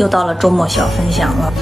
又到了周末小分享了，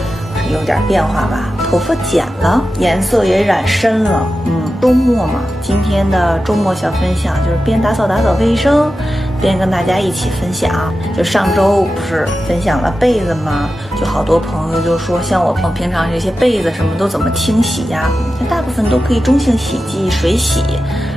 有点变化吧？头发剪了，颜色也染深了。嗯，周末嘛，今天的周末小分享就是边打扫打扫卫生，边跟大家一起分享。就上周不是分享了被子吗？就好多朋友就说，像我平常这些被子什么都怎么清洗呀？大部分都可以中性洗剂水洗，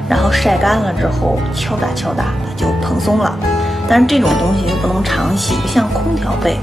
然后晒干了之后敲打敲打它就蓬松了。但是这种东西又不能常洗，不像空调被。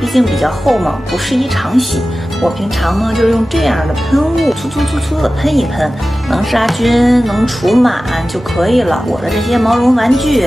毕竟比较厚嘛，不适宜常洗。我平常呢就是用这样的喷雾，粗粗粗粗的喷一喷，能杀菌、能除螨就可以了。我的这些毛绒玩具，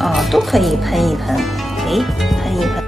啊，都可以喷一喷，哎，喷一喷。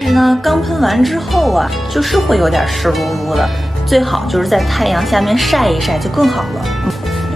但是呢，刚喷完之后啊，就是会有点湿漉漉的，最好就是在太阳下面晒一晒就更好了。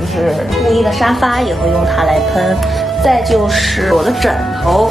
就是故意的沙发也会用它来喷，再就是我的枕头。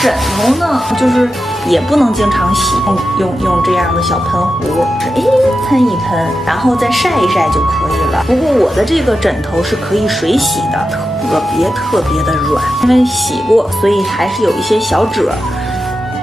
枕头呢，就是也不能经常洗，用用用这样的小喷壶，哎，喷一喷，然后再晒一晒就可以了。不过我的这个枕头是可以水洗的，特别特别的软，因为洗过，所以还是有一些小褶。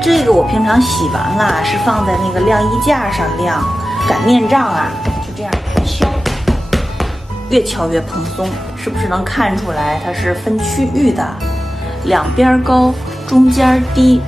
这个我平常洗完了是放在那个晾衣架上晾，擀面杖啊，就这样敲，越敲越蓬松，是不是能看出来它是分区域的，两边高。中间低，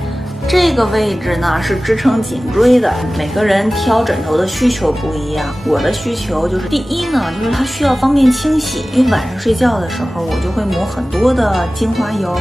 这个位置呢是支撑颈椎的。每个人挑枕头的需求不一样，我的需求就是第一呢，就是它需要方便清洗，因为晚上睡觉的时候我就会抹很多的精华油、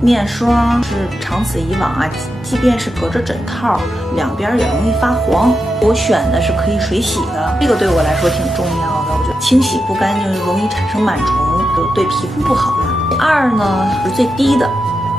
面霜，是长此以往啊，即便是隔着枕套，两边也容易发黄。我选的是可以水洗的，这个对我来说挺重要的。我觉得清洗不干净容易产生螨虫，就对皮肤不好嘛。二呢是最低的。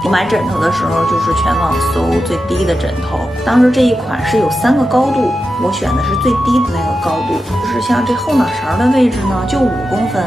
我买枕头的时候就是全网搜最低的枕头，当时这一款是有三个高度，我选的是最低的那个高度，就是像这后脑勺的位置呢，就五公分，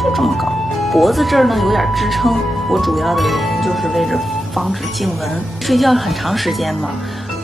就这么高。脖子这儿呢有点支撑，我主要的原因就是为了防止颈纹。睡觉很长时间嘛，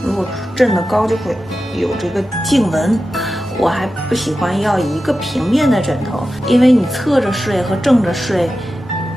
如果枕的高就会有这个颈纹。我还不喜欢要一个平面的枕头，因为你侧着睡和正着睡。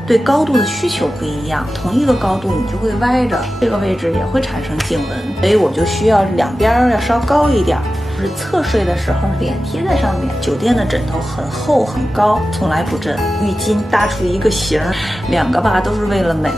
对高度的需求不一样，同一个高度你就会歪着，这个位置也会产生颈纹，所以我就需要两边要稍高一点。就是侧睡的时候，脸贴在上面。酒店的枕头很厚很高，从来不枕。浴巾搭出一个型儿，两个吧都是为了美。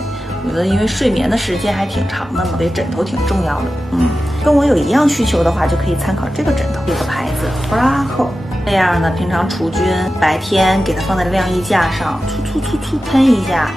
我觉得因为睡眠的时间还挺长的嘛，所以枕头挺重要的。嗯，跟我有一样需求的话，就可以参考这个枕头，这个牌子 Braco。这样呢，平常除菌，白天给它放在晾衣架上，粗粗粗粗喷一下，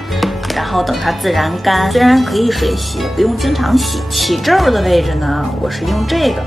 然后等它自然干。虽然可以水洗，不用经常洗。起皱的位置呢，我是用这个，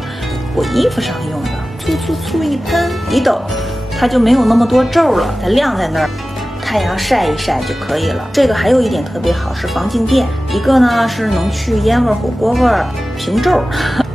我衣服上用的，粗粗粗一喷一抖，它就没有那么多皱了。它晾在那儿，太阳晒一晒就可以了。这个还有一点特别好，是防静电。一个呢是能去烟味、火锅味、平皱，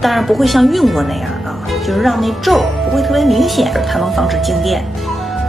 当然不会像熨过那样啊。就是让那皱不会特别明显，它能防止静电，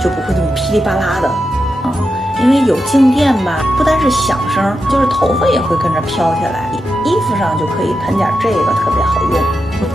就不会那么噼里啪啦的啊。因为有静电吧，不单是响声，就是头发也会跟着飘起来。衣服上就可以喷点这个，特别好用。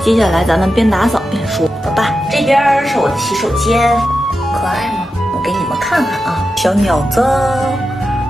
接下来咱们边打扫边说，走吧。这边是我的洗手间，可爱吗？我给你们看看啊，小鸟子，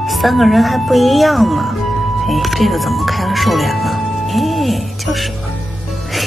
三个人还不一样呢。哎，这个怎么开了瘦脸了？哎，就是嘛。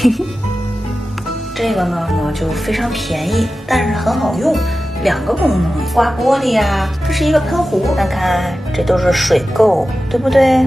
这个呢呢就非常便宜，但是很好用，两个功能，刮玻璃呀。这是一个喷壶，看看这都是水垢，对不对？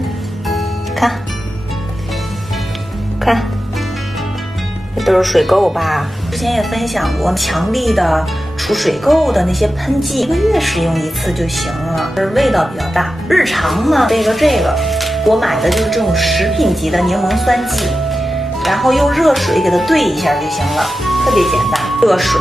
看，看，这都是水垢吧？之前也分享过强力的除水垢的那些喷剂，一个月使用一次就行了，是味道比较大。日常呢，这个这个，我买的就是这种食品级的柠檬酸剂。然后用热水给它兑一下就行了，特别简单。热水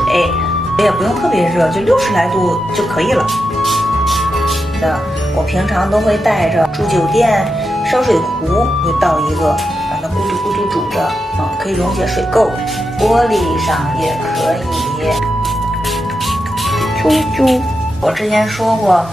也不用特别热，就六十来度就可以了。的，我平常都会带着，住酒店烧水壶会倒一个，让它咕嘟咕嘟煮着，啊，可以溶解水垢。玻璃上也可以。啾啾，我之前说过。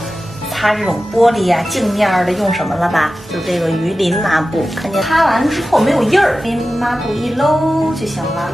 擦这种玻璃呀，镜面的用什么了吧？就这个鱼鳞抹布，看见擦完之后没有印儿，给抹布一搂就行了，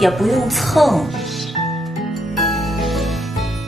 也不用蹭，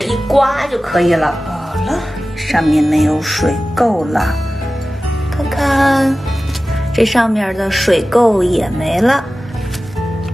一刮就可以了。好了，上面没有水垢了，看看这上面的水垢也没了。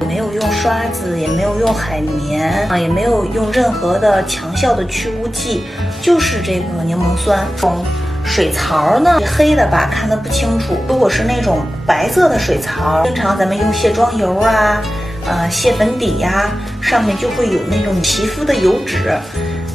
没有用刷子，也没有用海绵啊，也没有用任何的强效的去污剂，就是这个柠檬酸。种水槽呢，黑的吧，看得不清楚。如果是那种白色的水槽，经常咱们用卸妆油啊，呃，卸粉底呀，上面就会有那种皮肤的油脂，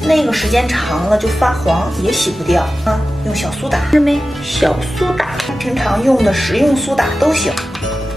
那个时间长了就发黄，也洗不掉啊。用小苏打，看见没？小苏打，平常用的食用苏打都行，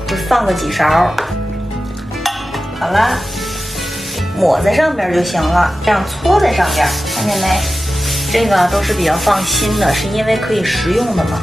就放个几勺。好了，抹在上边就行了，这样搓在上边，看见没？这个都是比较放心的，是因为可以食用的嘛。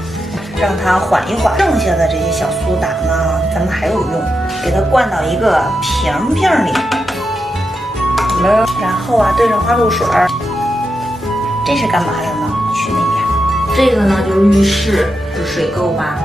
让它缓一缓，剩下的这些小苏打呢，咱们还有用，给它灌到一个瓶瓶里，然后啊，兑上花露水儿。这是干嘛的呢？去那边，这个呢就是浴室，是水垢吧？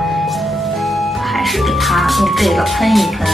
还是给它用这个喷一喷。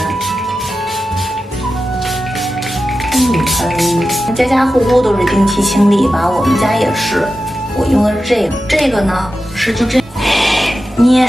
嗯，家家户户都是定期清理吧，我们家也是。我用的是这个，这个呢是就这捏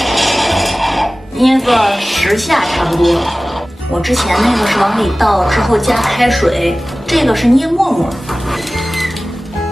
捏个十下差不多。我之前那个是往里倒之后加开水，这个是捏沫沫。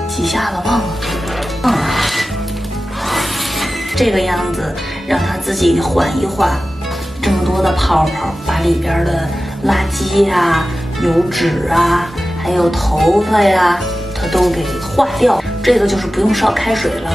几下了忘了，忘了。这个样子让它自己缓一缓，这么多的泡泡，把里边的垃圾呀。油脂啊，还有头发呀，它都给化掉。这个就是不用烧开水了，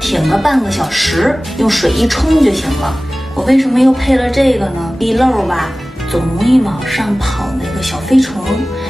挺个半个小时，用水一冲就行了。我为什么又配了这个呢？地漏吧，总容易往上跑那个小飞虫。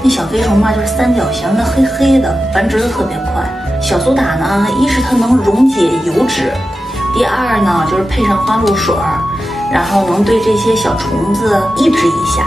那小飞虫嘛，就是三角形的，黑黑的，繁殖的特别快。小苏打呢，一是它能溶解油脂，第二呢，就是配上花露水，然后能对这些小虫子抑制一下。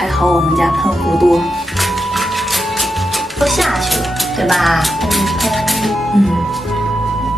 还好我们家喷壶多，都下去了，对吧？嗯，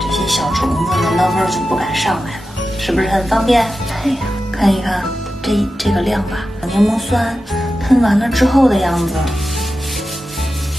这些小虫子闻到味儿就不敢上来了，是不是很方便？哎呀，看一看这这个量吧，柠檬酸喷完了之后的样子，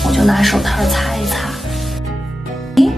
我就拿手套擦一擦。咦，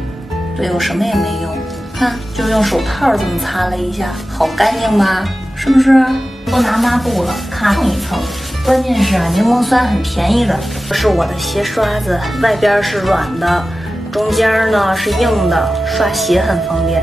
对我什么也没用，看，就用手套这么擦了一下，好干净吧？是不是？不拿抹布了，看蹭一蹭。关键是啊，柠檬酸很便宜的。这是我的鞋刷子，外边是软的，中间呢是硬的，刷鞋很方便。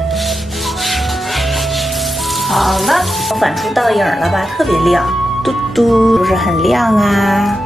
好了，反出倒影了吧？特别亮，嘟嘟，是不是很亮啊？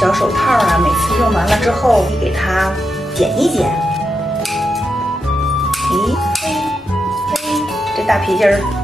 小手套啊，每次用完了之后，你给它剪一剪。咦，这大皮筋儿。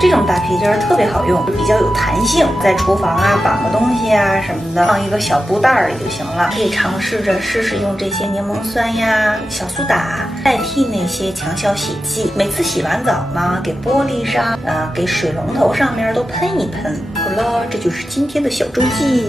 这种大皮筋儿特别好用，比较有弹性，在厨房啊绑个东西啊什么的，放一个小布袋儿里就行了。可以尝试着试试用这些柠檬酸呀、小苏打代替那些强效洗剂。每次洗完澡呢，给玻璃上、呃，给水龙头上面都喷一喷。好了，这就是今天的小周记。